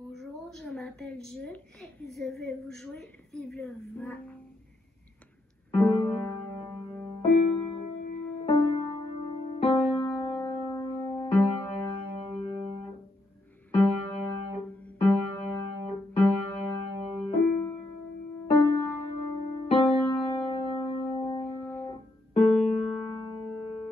Bonjour, je m'appelle Jules et je vais vous jouer Vive le.